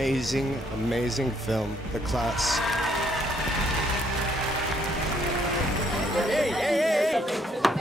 amazing, amazing film, The Class.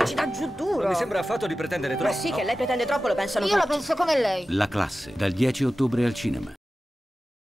Ci dà giù duro. Non mi sembra affatto di pretendere Ma sì, no? che lei pretende troppo, lo pensano Io la lo penso come lei. La classe, dal 10 ottobre al cinema.